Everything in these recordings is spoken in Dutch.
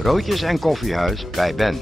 Broodjes en koffiehuis bij Ben.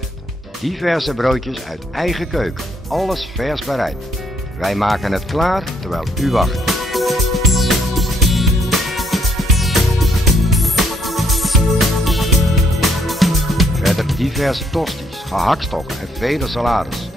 Diverse broodjes uit eigen keuken. Alles vers bereid. Wij maken het klaar terwijl u wacht. Verder diverse tosties, gehaktstokken en vele salades.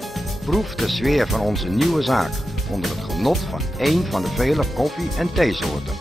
Proef de sfeer van onze nieuwe zaak onder het genot van één van de vele koffie- en theesoorten.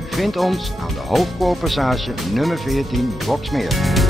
U vindt ons aan de Hoofdkoorpassage nummer 14 Boksmeer.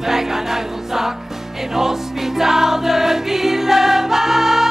Wij gaan uit ons dak. In hospitaal de Wielenbaan.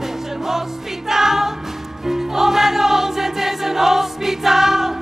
Het is een hospitaal, vol met ons, het is een hospitaal.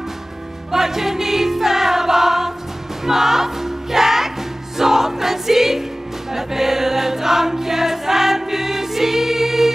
Wat je niet verwacht, maf, gek, zot en ziek. Met pillen, drankjes en muziek.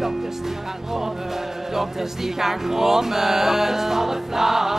Dokters die gaan rommen, dokters die gaan grommen. Dokters vallen flauw,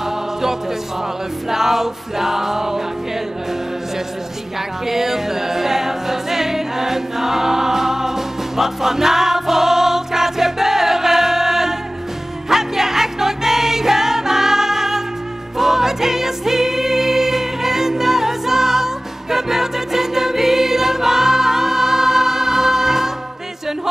dokters vallen flauw, flauw. Die gaan gillen, zusters die gaan gillen. Zusters in het nauw. Wat vanavond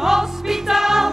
hospitaal.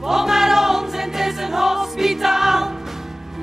Vol met ons, het is een hospitaal.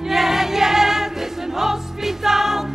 Yeah, yeah, het is een hospitaal.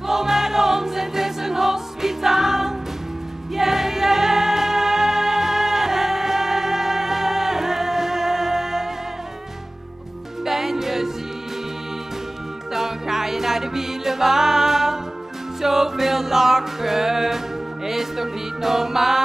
Vol met ons, het is een hospitaal. Yeah, yeah. Ben je ziek, dan ga je naar de wielenwaal. Zoveel lachen is toch niet normaal.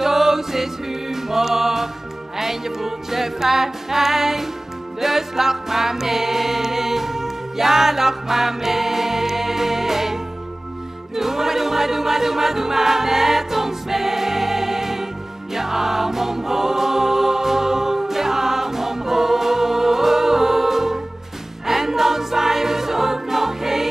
Dosis humor en je voelt je fijn. Dus lach maar mee, ja lach maar mee. Doe maar, doe maar, doe maar, doe maar, doe maar met ons mee. Je arm omhoog,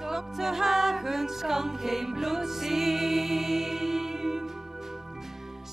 Dokter Hagens kan geen bloed zien.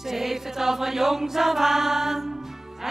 Ze heeft het al van jongs af aan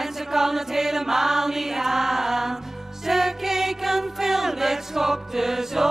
en ze kan het helemaal niet aan. Ze keek een film, dit schokte zo.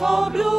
for blue.